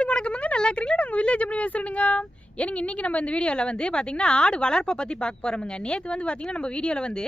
எல்லாத்துக்கும் வணக்கமுங்க. நல்லா இருக்கிறீங்களா? உங்கள் வில்லேஜ் எப்படி பேசுகிறேனுங்க எனக்கு இன்றைக்கி நம்ம இந்த வீடியோவில் வந்து பார்த்திங்கன்னா ஆடு வளர்ப்பை பற்றி பார்க்க போகிறோமுங்க நேற்று வந்து பார்த்திங்கன்னா நம்ம வீடியோவில் வந்து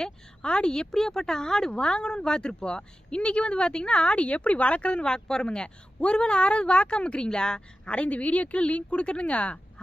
ஆடு எப்படியாப்பட்ட ஆடு வாங்கணும்னு பார்த்துருப்போம் இன்றைக்கி வந்து பார்த்திங்கன்னா ஆடு எப்படி வளர்க்குறதுன்னு பார்க்க போகிறோமுங்க ஒருவேளை ஆறாவது வாக்காம இருக்கிறீங்களா? அட இந்த வீடியோக்கு லிங்க் கொடுக்குறேனுங்க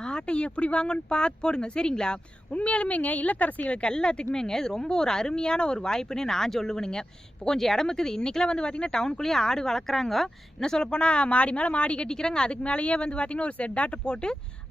ஆட்டை எப்படி வாங்கன்னு பார்த்து போடுங்க சரிங்களா? உண்மையாலுமேங்க இல்லத்தரசிகளுக்கு எல்லாத்துக்குமேங்க இது ரொம்ப ஒரு அருமையான ஒரு வாய்ப்புன்னு நான் சொல்லுவேனுங்க. இப்போ கொஞ்சம் இடமுக்குது இருக்குது. இன்றைக்கெல்லாம் வந்து பார்த்திங்கன்னா டவுனுக்குள்ளேயே ஆடு வளர்க்குறாங்க. இன்னும் சொல்லப்போனால் மாடி மேலே மாடி கட்டிக்கிறாங்க. அதுக்கு மேலேயே வந்து பார்த்திங்கன்னா ஒரு செட்டாட்டை போட்டு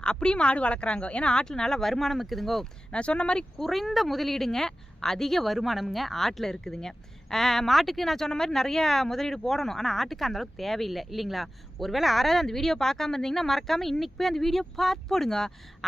அப்படியும் மாடு வளர்க்குறாங்க. ஏன்னா ஆட்டில் நல்லா வருமானம் இருக்குதுங்கோ. நான் சொன்ன மாதிரி குறைந்த முதலீடுங்க அதிக வருமானமுங்க ஆட்டில் இருக்குதுங்க. மாட்டுக்கு நான் சொன்ன மாதிரி நிறைய முதலீடு போடணும். ஆனால் ஆட்டுக்கு அந்தளவுக்கு தேவையில்லை இல்லைங்களா? ஒருவேளை யாராவது அந்த வீடியோ பார்க்காம இருந்தீங்கன்னா மறக்காமல் இன்னைக்கு போய் அந்த வீடியோ பார்த்து போடுங்க.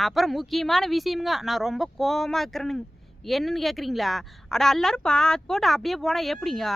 அப்புறம் முக்கியமான விஷயமுங்க நான் ரொம்ப கோவமாக இருக்கிறேனுங்க. என்னன்னு கேட்குறீங்களா அட எல்லாரும் பார்த்து போட்டு அப்படியே போனால் எப்படிங்க?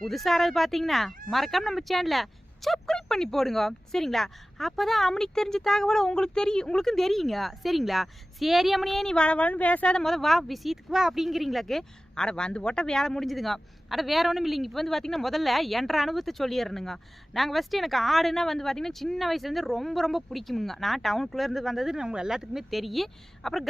புதுசாக யாராவது பார்த்தீங்கன்னா மறக்காமல் நம்ம சேனலை சப்ஸ்கிரைப் பண்ணி போடுங்க. சரிங்களா? அப்போ தான் அம்மனிக்கு தெரிஞ்ச தகவலை உங்களுக்கு தெரியும் உங்களுக்கும் தெரியுங்க. சரிங்களா? சரி அம்மனியே நீ வள வளன்னு பேசாத முத வா விஷயத்துக்கு வா அப்படிங்கிறீங்களாக்கு. அட வந்து போட்டால் வேலை முடிஞ்சுதுங்க. அட வேற ஒன்றும் இல்லைங்க. இப்போ வந்து பார்த்தீங்கன்னா முதல்ல என்ற அனுபவத்தை சொல்லிடுறேனுங்க நாங்கள் ஃபஸ்ட்டு எனக்கு ஆடுனா வந்து பார்த்தீங்கன்னா சின்ன வயசுலேருந்து ரொம்ப ரொம்ப பிடிக்குமுங்க. நான் டவுனுக்குள்ளே இருந்து வந்தது நம்ம எல்லாத்துக்குமே தெரியும். அப்புறம்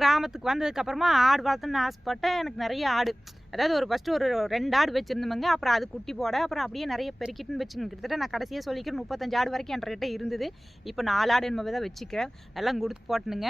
கிராமத்துக்கு வந்ததுக்கப்புறமா ஆடு வளர்த்துன்னு ஆசைப்பட்டேன். எனக்கு நிறைய ஆடு அதாவது ஒரு ஃபஸ்ட்டு ஒரு ரெண்டு ஆடு வச்சுருந்தோமுங்க அப்புறம் அது குட்டி போட அப்புறம் அப்படியே நிறைய பெருக்கிட்டுன்னு வச்சுங்க கிட்டத்தட்ட நான் கடைசியாக சொல்லிக்கிறேன் முப்பத்தஞ்சு ஆடு வரைக்கும் என்கிட்ட இருந்தது. இப்போ நாலு ஆடு என்பதை தான் வச்சுக்கிறேன். எல்லாம் கொடுத்து போட்டணுங்க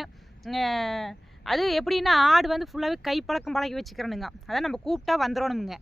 அது எப்படின்னா ஆடு வந்து ஃபுல்லாகவே கை பழக்கம் பழக்கி வச்சுக்கிறேனுங்க. அதான் நம்ம கூப்பிட்டா வந்துடணுமுங்க.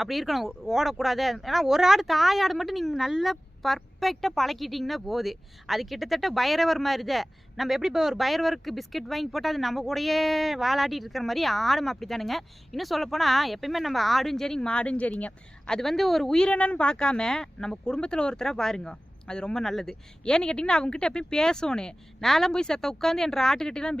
அப்படி இருக்கணும். ஓடக்கூடாது. ஏன்னா ஒரு ஆடு தாய் ஆடு மட்டும் நீங்கள் நல்லா பர்ஃபெக்டாக பழக்கிட்டிங்கன்னா போகுது அது கிட்டத்தட்ட பைரவர் மாதிரி தான் நம்ம எப்படி இப்போ ஒரு பைரவருக்கு பிஸ்கட் வாங்கி போட்டால் அது நம்ம கூடயே வாலாட்டிட்டு இருக்கிற மாதிரி ஆடும் அப்படி தானுங்க இன்னும் சொல்லப்போனால் எப்பயுமே நம்ம ஆடும் சரிங்க மாடும் சரிங்க. அது வந்து ஒரு உயிரினன்னு பார்க்காம நம்ம குடும்பத்தில் ஒருத்தராக பாருங்க. அது ரொம்ப நல்லது. ஏன்னு கேட்டிங்கன்னா அவங்ககிட்ட எப்பயும் பேசணும். நான்லாம் போய் செத்த உட்காந்து என்ற ஆட்டுக்கிட்டலாம்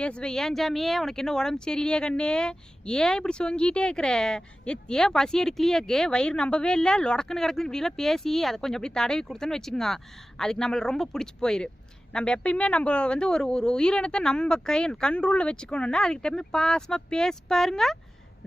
பேசுவேன். ஏன் ஜாமியே உனக்கு என்ன உடம்பு சரியில்லையே கண்ணே? ஏன் இப்படி சொங்கிட்டே இருக்கிற? ஏன் பசி எடுக்கலையாக்கு வயிறு நம்பவே இல்லை. லொடக்குன்னு கிடக்குன்னு இப்படிலாம் பேசி அதை கொஞ்சம் அப்படி தடவி கொடுத்தோன்னு வச்சுக்கோங்க. அதுக்கு நம்மளை ரொம்ப பிடிச்சி போயிரு. நம்ம எப்பயுமே நம்ம வந்து ஒரு ஒரு உயிரினத்தை நம்ம கை கண்ட்ரோலில் வச்சுக்கணுன்னா அதுக்கு எப்பயுமே பாசமாக பேசி பாருங்க.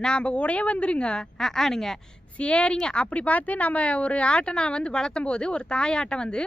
நாம் உடைய வந்துருங்க. ஆ ஆனுங்க சரிங்க. அப்படி பார்த்து நம்ம ஒரு ஆட்டை நான் வந்து வளர்த்தும் போது ஒரு தாயாட்டை வந்து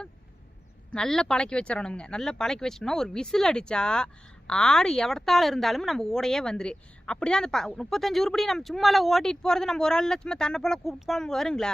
நல்லா பழக்கி வச்சிடணுங்க நல்லா பழக்கி வச்சிட்டோம்னா ஒரு விசில் அடித்தா ஆடு எவடத்தால் இருந்தாலும் நம்ம ஓடையே வந்துரு. அப்படி தான் அந்த ப முப்பத்தஞ்சு உருப்படி நம்ம சும்மாலாம் ஓட்டிட்டு போகிறது நம்ம ஒரு ஆள் சும்மா தன்னை போல் கூப்பிட்டு போக வருங்களா?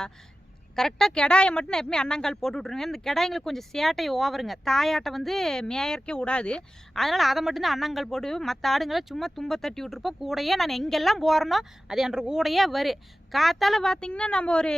கரெக்டாக கெடாயை மட்டும் நான் எப்பவுமே அண்ணங்கால் போட்டு விட்ருங்க இந்த கெடாய்ங்களுக்கு கொஞ்சம் சேட்டை ஓவருங்க. தாயாட்டை வந்து மேயற்கே விடாது. அதனால் அதை மட்டும்தான் அண்ணங்கால் போட்டு மற்ற ஆடுங்களை சும்மா தும்ப தட்டி விட்ருப்போம் கூடையே நான் எங்கெல்லாம் போகிறேனோ அது என்ற கூடையே வரு. காத்தால் பார்த்திங்கன்னா நம்ம ஒரு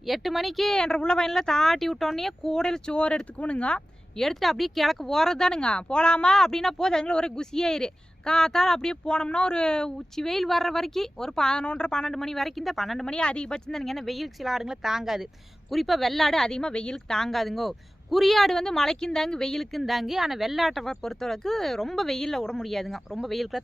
எட்டு மணிக்கு என்ற உள்ள பையனில் தாட்டி விட்டோன்னே கூடையில் சோறு எடுத்துக்கணுங்க எடுத்துட்டு அப்படியே கிழக்கு போகிறது தானுங்க. போகலாமா அப்படின்னா போது அதுங்களும் ஒரே குசியாயிரு. காத்தால் அப்படியே போனோம்னா ஒரு உச்சி வெயில் வர்ற வரைக்கும் ஒரு பதினொன்றரை பன்னெண்டு மணி வரைக்கும் இந்த பன்னெண்டு மணி அதிகபட்சம் தானுங்க. ஏன்னா வெயிலுக்கு சில ஆடுங்களை தாங்காது. குறிப்பாக வெள்ளாடு அதிகமாக வெயிலுக்கு தாங்காதுங்கோ. குறியாடு வந்து மழைக்கும் தாங்கு வெயிலுக்கும் தாங்கு. ஆனால் வெள்ளாட்டை பொ- பொறுத்தளவுக்கு ரொம்ப வெயிலில் விட முடியாதுங்க. ரொம்ப வெயிலுக்குள்ள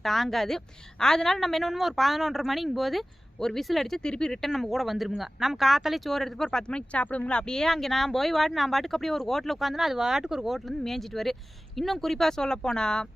தாங்காது. அதனால நம்ம என்ன பண்ணுவோம்? ஒரு பதினொன்றரை மணிங்கும் போது ஒரு விசில் அடித்து திருப்பி ரிட்டன் நம்ம கூட வந்துருமுங்க. நம்ம காத்தாலே சோறு எடுத்து ஒரு பத்து மணிக்கு சாப்பிடுவோங்களா அப்படியே அங்கே நான் போய் வாட்டு நான் பாட்டுக்கு அப்படியே ஒரு ஹோட்டலில் உட்காந்துனா அது வாட்டுக்கு ஒரு ஹோட்டலேருந்து மேய்ஞ்சிட்டு வரும் இன்னும் குறிப்பாக சொல்ல போனால்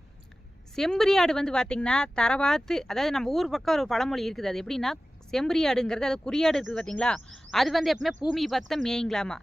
செம்பரியாடு வந்து பார்த்திங்கன்னா தரவாத்து அதாவது நம்ம ஊர் பக்கம் ஒரு பழமொழி இருக்குது. அது எப்படின்னா செம்பரியாடுங்கிறது அது குறியாடு இருக்குது பார்த்தீங்களா அது வந்து எப்பவுமே பூமியை பார்த்து தான் மேயுங்களாமா?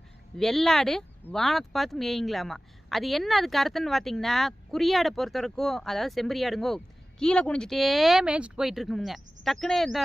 வெள்ளாடு வானத்தை பார்த்து மேயுங்களாமா? அது என்ன அதுக்கு அர்த்தம்னு பார்த்தீங்கன்னா குறியாடை பொறுத்த வரைக்கும் அதாவது செம்பரியாடுங்கோ கீழே குனிஞ்சிட்டே மேய்ஞ்சிட்டு போயிட்டு இருக்குங்க டக்குன்னு இந்த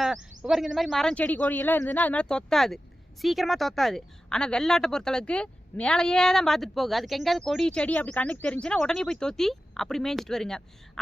பாருங்க இந்த மாதிரி மரம் செடி கொடி எல்லாம் இருந்ததுன்னா அது மேலே தொத்தாது. சீக்கிரமாக தொத்தாது. ஆனால் வெள்ளாட்டை பொறுத்தளவுக்கு மேலேயே தான் பார்த்துட்டு போகுது. அதுக்கு எங்கேயாவது கொடி செடி அப்படி கண்ணுக்கு தெரிஞ்சுன்னா உடனே போய் தொத்தி அப்படி மேய்ஞ்சிட்டு வருங்க.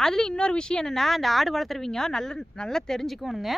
அதில் இன்னொரு விஷயம் என்னென்னா அந்த ஆடு வளர்த்துருவீங்க நல்ல நல்லா தெரிஞ்சுக்கணுங்க.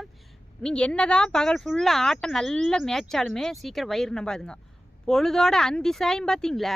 நீங்கள் என்ன தான் பகல் ஃபுல்லாக ஆட்டை நல்லா மேய்ச்சாலுமே சீக்கிரம் வயிறு நம்பாதுங்க. பொழுதோட அந்தி சாயம் பார்த்தீங்களா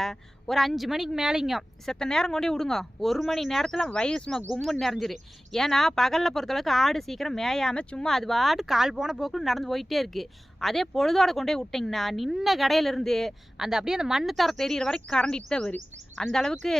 ஒரு அஞ்சு மணிக்கு மேலேங்க. செத்த நேரம் கொண்டே விடுங்க. ஒரு மணி நேரத்தில் வயிறு சும்மா கும்முன்னு நிறைஞ்சிரு. ஏன்னா பகலில் பொறுத்தளவுக்கு ஆடு சீக்கிரம் மேயாமல் சும்மா அது பாட்டு கால் போன போக்கில் நடந்து போயிட்டே இருக்குது அதே பொழுதோட கொண்டே விட்டிங்கன்னா நின்ன கடையிலேருந்து அந்த அப்படியே அந்த மண்ணு தர தெரியிற வரைக்கும் கரண்டிட்டு தான் வரும் அந்த அளவுக்கு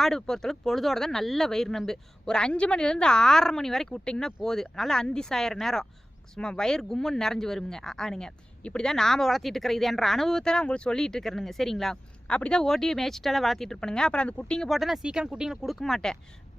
ஆடு பொறுத்தளவுக்கு பொழுதோட தான் நல்ல வயிறு நம்பு. ஒரு அஞ்சு மணிலேருந்து ஆறரை மணி வரைக்கும் விட்டிங்கன்னா போதும் நல்லா அந்தி சாயிற நேரம். சும்மா வயிறு கும்முன்னு நிறைஞ்சு வருங்க ஆனுங்க இப்படி தான் நாம் வளர்த்திட்டு இருக்கிற இது என்ற அனுபவத்தை நான் உங்களுக்கு சொல்லிட்டு இருக்கிறேனுங்க. சரிங்களா? அப்படி தான் ஓட்டி மேய்ச்சிட்டெல்லாம் வளர்த்திட்டு இருப்பானுங்க. அப்புறம் அந்த குட்டிங்க போட்டால் நான் சீக்கிரம் குட்டிங்களை கொடுக்க மாட்டேன்.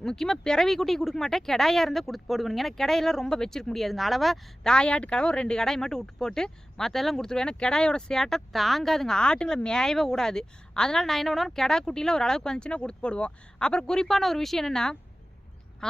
முக்கியமாக பிறவி குட்டி கொடுக்க மாட்டேன். கிடாயாக இருந்தால் கொடுத்து போடுவேனுங்க. ஏன்னா கிடையெல்லாம் ரொம்ப வச்சிருக்க முடியாதுங்க. அளவாக தாயாட்டு கடவை ஒரு ரெண்டு கடாய் மட்டும் விட்டு போட்டு மற்றெல்லாம் கொடுத்துருவேன். ஏன்னா கிடாயோட சேட்டை தாங்காதுங்க. ஆட்டுங்களை மேயவே விடாது. அதனால் நான் என்ன பண்ணுவேன்? கிடா குட்டியில் ஒரு அளவுக்கு வந்துச்சுன்னா கொடுத்து போடுவோம். அப்புறம் குறிப்பான ஒரு விஷயம் என்னென்னா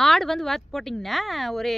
ஆடு வந்து வளர்த்து போட்டிங்கன்னா ஒரு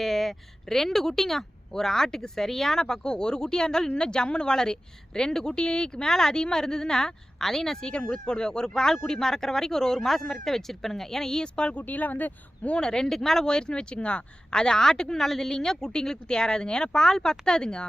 ரெண்டு குட்டிங்க ஒரு ஆட்டுக்கு சரியான பக்கம் ஒரு குட்டியாக இருந்தாலும் இன்னும் ஜம்முன்னு வளரு. ரெண்டு குட்டிக்கு மேலே அதிகமாக இருந்ததுன்னா அதையும் நான் சீக்கிரம் கொடுத்து போடுவேன். ஒரு பால் குடி மறக்கிற வரைக்கும் ஒரு ஒரு மாதம் வரைக்கும் தான் வச்சுருப்பேனுங்க. ஏன்னா ஈஸ் பால் குட்டியில் வந்து மூணு ரெண்டுக்கு மேலே போயிருச்சுன்னு வச்சுக்கோங்க. அது ஆட்டுக்கும் நல்லது இல்லைங்க குட்டிங்களுக்கும் தேராதுங்க. ஏன்னா பால் பத்தாதுங்க.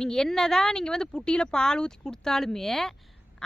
நீங்கள் என்ன தான் நீங்கள் வந்து புட்டியில் பால் ஊற்றி கொடுத்தாலுமே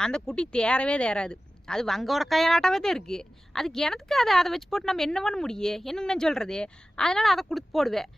அந்த குட்டி தேரவே தேராது அது வங்க உடக்காயாட்டாவே தான் இருக்குது அதுக்கு எனக்கு அதை அதை வச்சு போட்டு நம்ம என்ன பண்ண முடியும் என்னங்க நான் சொல்கிறது அதனால் அதை கொடுத்து போடுவேன்.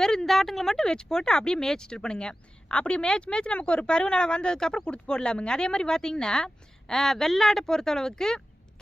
வெறும் இந்த ஆட்டுங்களை மட்டும் வச்சு போட்டு அப்படியே மேய்ச்சிட்டு இருப்பேனுங்க. அப்படி மேய்ச்சி மேய்ச்சி நமக்கு ஒரு பருவநிலை வந்ததுக்கப்புறம் கொடுத்து போடலாமுங்க. அதே மாதிரி பார்த்தீங்கன்னா வெள்ளாட்டை பொறுத்தளவுக்கு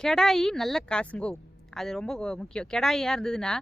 கெடாயி நல்ல காசுங்கோ. அது ரொம்ப முக்கியம். கெடாயாக இருந்ததுன்னா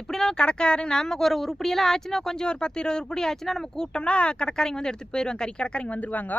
எப்படினாலும் கடைக்காரங்க நமக்கு ஒரு உருப்படியெல்லாம் ஆச்சுன்னா கொஞ்சம் ஒரு பத்து இருபது உருப்படி ஆச்சுன்னா நம்ம கூப்பிட்டோம்னா கடைக்காரங்க வந்து எடுத்துகிட்டு போயிடுவாங்க கறி கடைக்காரங்க வந்துடுவாங்க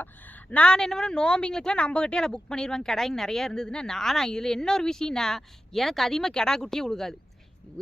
நான் என்ன பண்ண நோம்பிங்களுக்குலாம் நம்மகிட்டே எல்லாம் புக் பண்ணிடுவாங்க கெடாய்ங்க நிறையா இருந்ததுன்னா நானா இதில் என்ன ஒரு விஷயம்னா எனக்கு அதிகமாக கெடா குட்டியே உழுகாது.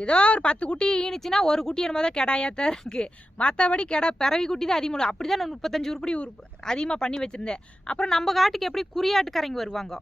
ஏதோ ஒரு பத்து குட்டி ஈனுச்சுன்னா ஒரு குட்டி என்னமோ தான் கெடாயாக தான் இருக்குது மற்றபடி கெடா பிறவி குட்டி தான் அதிகமாக அப்படி தான் நான் முப்பத்தஞ்சு உருப்படி உருப்ப அதிகமாக பண்ணி வச்சுருந்தேன். அப்புறம் நம்ம காட்டுக்கு எப்படி குறியாட்டுக்காரங்க வருவாங்க?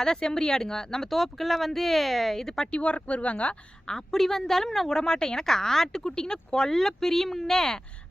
அதான் செம்பரி ஆடுங்க. நம்ம தோப்புக்கெல்லாம் வந்து இது பட்டி போடுறதுக்கு வருவாங்க. அப்படி வந்தாலும் நான் விடமாட்டேன். எனக்கு ஆட்டுக்குட்டிங்கன்னா கொல்ல பிரியுமுங்கண்ணே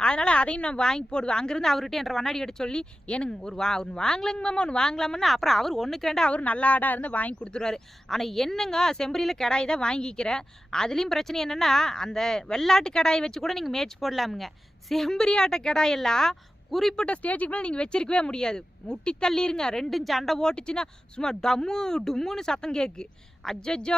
அதனால் அதையும் நான் வாங்கி போடுவேன். அங்கேருந்து அவர்கிட்ட என்ற வண்ணாடி எடுத்து சொல்லி எனக்கு ஒரு வா ஒன்று வாங்கலங்க மாமா ஒன்று வாங்கலாமுன்னு. அப்புறம் அவர் ஒன்றுக்கு ரெண்டு அவர் நல்ல ஆடாக இருந்தால் வாங்கி கொடுத்துருவாரு. ஆனால் என்னங்க செம்பரியில் கடாய் தான் வாங்கிக்கிறேன் அதுலேயும் பிரச்சனை என்னென்னா அந்த வெள்ளாட்டு கடாயை வச்சு கூட நீங்கள் மேய்ச்சி போடலாமுங்க. செம்பரி ஆட்ட கடாயெல்லாம் குறிப்பிட்ட ஸ்டேஜுக்கு மேலே நீங்கள் வச்சிருக்கவே முடியாது. முட்டி தள்ளிருங்க. ரெண்டும் சண்டை ஓட்டுச்சுன்னா சும்மா டம்மு டும்முன்னு சத்தம் கேட்கு அஜ்ஜோ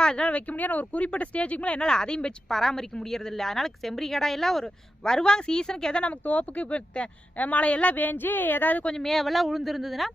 அதனால் வைக்க முடியாது ஒரு குறிப்பிட்ட ஸ்டேஜுக்கு மேலே என்னால் அதையும் வச்சு பராமரிக்க முடியறதில்ல. அதனால் செம்பரி கடாயெல்லாம் ஒரு வருவாங்க சீசனுக்கு எதாவது நமக்கு தோப்புக்கு தெ- மழையெல்லாம் பேஞ்சு ஏதாவது கொஞ்சம் மேவெல்லாம் உளுந்துருந்ததுன்னா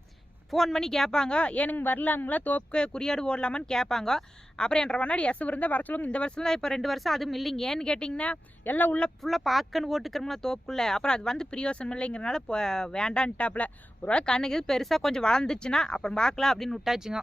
ஃபோன் பண்ணி கேட்பாங்க. ஏனுங்க வரலாங்களா? தோப்புக்கு குறியாடு ஓடலாமான்னு கேட்பாங்க. அப்புறம் என்ற முன்னாடி எஸ் இருந்தால் வர சொல்லுங்க. இந்த வருஷம் இப்போ ரெண்டு வருஷம் அதுவும் இல்லைங்க. ஏன்னு கேட்டிங்கன்னா எல்லாம் உள்ள ஃபுல்லாக பார்க்கன்னு ஓட்டுக்கிறோம்ல தோப்புக்குள்ளே. அப்புறம் அது வந்து பிரியோசனம் இல்லைங்கிறனால இப்போ வேண்டான்ட்டாப்புல. ஒருவேளை கண்ணுக்கு பெருசாக கொஞ்சம் வளர்ந்துச்சுன்னா அப்புறம் பார்க்கலாம் அப்படின்னு விட்டாச்சுங்க.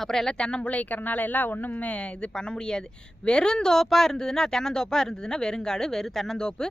அப்புறம் எல்லாம் தென்னம்புள்ள வைக்கிறனால எல்லாம் ஒன்றுமே இது பண்ண முடியாது. வெறுந்தோப்பாக இருந்ததுன்னா தென்னந்தோப்பாக இருந்ததுன்னா வெறுங்காடு வெறும் தென்னந்தோப்பு.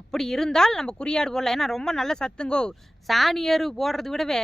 அப்படி இருந்தால் நம்ம குறியாடு போடலாம். ஏன்னா ரொம்ப நல்ல சத்துங்கோ. சாணி எரு போடுறத விடவே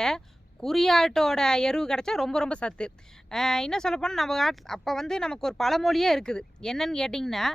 குறியாட்டோட எருவு கிடச்சா ரொம்ப ரொம்ப சத்து. இன்னும் சொல்லப்போனால் நம்ம காட் அப்போ வந்து நமக்கு ஒரு பழமொழியே இருக்குது. என்னன்னு கேட்டிங்கன்னா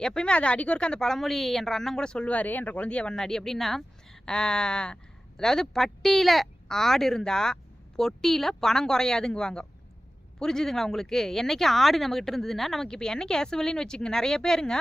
எப்பயுமே அது அடிக்கொருக்க அந்த பழமொழி என்ற அண்ணன் கூட சொல்லுவார் என்ற குழந்தைய வண்ணாடி அப்படின்னா அதாவது பட்டியில் ஆடு இருந்தால் பொட்டியில் பணம் குறையாதுங்குவாங்க. புரிஞ்சுதுங்களா உங்களுக்கு? என்றைக்கு ஆடு நம்மகிட்ட இருந்ததுன்னா நமக்கு இப்போ என்றைக்கு எசவலின்னு வச்சுக்கோங்க. நிறைய பேருங்க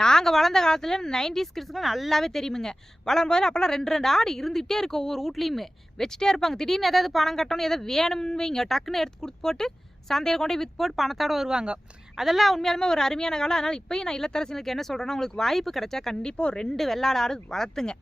நாங்கள் வளர்ந்த காலத்தில் நைன்டிஸ் கிட்ஸ்க்குலாம் நல்லாவே தெரியுமுங்க. வளரும்போது அப்போல்லாம் ரெண்டு ரெண்டு ஆடு இருந்துகிட்டே இருக்கும் ஒவ்வொரு வீட்லேயுமே. வச்சுட்டே இருப்பாங்க. திடீர்னு ஏதாவது பணம் கட்டணும் ஏதாவது வேணும்னு வைங்க டக்குன்னு எடுத்து கொடுத்து போட்டு சந்தையில் கொண்டு விற்று போட்டு பணத்தோடு வருவாங்க. அதெல்லாம் உண்மையாலுமே ஒரு அருமையான காலம். அதனால் இப்போயும் நான் இல்லத்தரசிங்களுக்கு என்ன சொல்கிறேன்னா உங்களுக்கு வாய்ப்பு கிடைச்சா கண்டிப்பாக ஒரு ரெண்டு வெள்ளாடு ஆடு வளர்த்துங்க.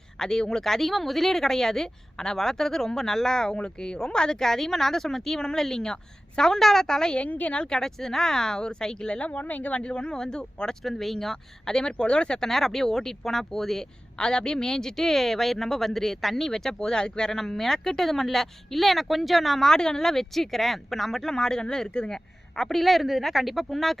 அது உங்களுக்கு அதிகமாக முதலீடு கிடையாது. ஆனால் வளர்த்துறது ரொம்ப நல்லா உங்களுக்கு ரொம்ப அதுக்கு அதிகமாக நான் தான் சொன்னேன் தீவனம்லாம் இல்லைங்க. சவுண்டால தலை எங்கேனாலும் கிடச்சிதுன்னா ஒரு சைக்கிள் எல்லாம் போனோம் எங்கே வண்டியில் உடம்பு வந்து உடச்சிட்டு வந்து வைங்க. அதே மாதிரி பொழுதோட செத்த நேரம் அப்படியே ஓட்டிகிட்டு போனால் போகுது அது அப்படியே மேய்ஞ்சிட்டு வயிறு நம்ம வந்துடு தண்ணி வச்சா போதும் அதுக்கு வேறு நம்ம மெனக்கிட்டது பண்ணல. இல்லை எனக்கு கொஞ்சம் நான் மாடு கண்ணுலாம் வச்சுக்கிறேன். இப்போ நம்மகிட்ட மாடு கண்ணுலாம் இருக்குதுங்க. அப்படிலாம் இருந்ததுன்னா கண்டிப்பாக புண்ணாக்கு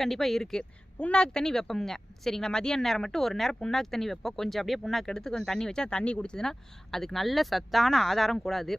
கண்டிப்பாக இருக்குது புண்ணாக்கு தண்ணி வைப்போமுங்க. சரிங்களா? மதியான நேரம் மட்டும் ஒரு நேரம் புண்ணாக்கு தண்ணி வைப்போம். கொஞ்சம் அப்படியே புண்ணாக்கு எடுத்து கொஞ்சம் தண்ணி வச்சா தண்ணி குடிச்சதுன்னா அதுக்கு நல்ல சத்தான ஆதாரம் கூடாது.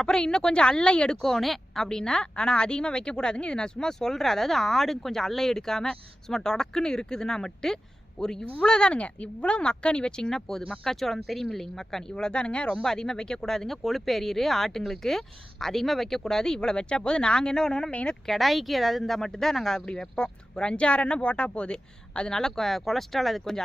அப்புறம் இன்னும் கொஞ்சம் அல்லை எடுக்கணும் அப்படின்னா ஆனால் அதிகமாக வைக்கக்கூடாதுங்க. இது நான் சும்மா சொல்கிறேன் அதாவது ஆடு கொஞ்சம் அல்லை எடுக்காமல் சும்மா தொடக்குன்னு இருக்குதுன்னா மட்டும் ஒரு இவ்வளோ தானுங்க இவ்வளோ மக்காணி வச்சிங்கன்னா போதும். மக்காச்சோளம் தெரியும் இல்லைங்க மக்காணி. இவ்வளோ தானுங்க ரொம்ப அதிகமாக வைக்கக்கூடாதுங்க. கொழுப்பேறிடு ஆட்டுங்களுக்கு. அதிகமாக வைக்கக்கூடாது. இவ்வளோ வச்சா போதும். நாங்கள் என்ன பண்ணுவோம்னா மெயினாக கிடாய்க்கு ஏதாவது இருந்தால் மட்டும்தான் நாங்கள் அப்படி வைப்போம். ஒரு அஞ்சாறு எண்ணெய் போட்டால் போகுது அது நல்லா கொ- கொலஸ்ட்ரால் அது கொஞ்சம்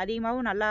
அதிகமாகவும் நல்லா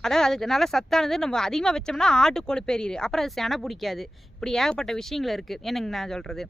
அதாவது அதுக்கு நல்லா சத்தானது நம்ம அதிகமாக வச்சோம்னா ஆட்டு கொழுப்பேறிடு அப்புறம் அது செனை பிடிக்காது. இப்படி ஏகப்பட்ட விஷயங்கள் இருக்குது என்னங்க நான் சொல்கிறது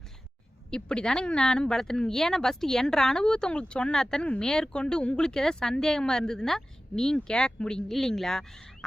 இப்படி தானுங்க நானும் வளர்த்தனுங்க. ஏன்னா ஃபஸ்ட்டு என்ற அனுபவத்தை உங்களுக்கு சொன்னாத்தானுங்க மேற்கொண்டு உங்களுக்கு எதாவது சந்தேகமாக இருந்ததுன்னா நீங்கள் கேட்க முடியுங்க இல்லைங்களா?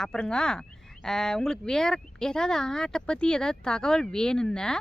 அப்புறங்க உங்களுக்கு வேறு ஏதாவது ஆட்டை பற்றி ஏதாவது தகவல் வேணும்னா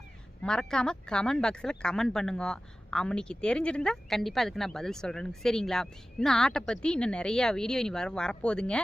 மறக்காமல் கமெண்ட் பாக்ஸில் கமெண்ட் பண்ணுங்க. அம்மனிக்கு தெரிஞ்சிருந்தா கண்டிப்பாக அதுக்கு நான் பதில் சொல்கிறேனுங்க சரிங்களா? இன்னும் ஆட்டை பற்றி இன்னும் நிறையா வீடியோ இனி வர வரப்போகுதுங்க.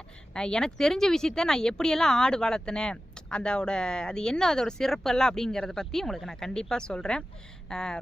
எனக்கு தெரிஞ்ச விஷயத்த நான் எப்படியெல்லாம் ஆடு வளர்த்துனேன் அதோட அது என்ன அதோட சிறப்பெல்லாம் அப்படிங்கிறத பற்றி உங்களுக்கு நான் கண்டிப்பாக சொல்கிறேன்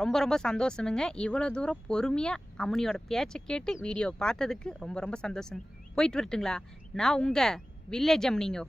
ரொம்ப ரொம்ப சந்தோஷமுங்க. இவ்வளோ தூரம் பொறுமையாக அம்முனியோட பேச்சை கேட்டு வீடியோ பார்த்ததுக்கு ரொம்ப ரொம்ப சந்தோஷங்க போயிட்டு வரட்டுங்களா? நான் உங்கள் வில்லேஜ் அம்னிங்கோ.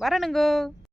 வரணுங்கோ.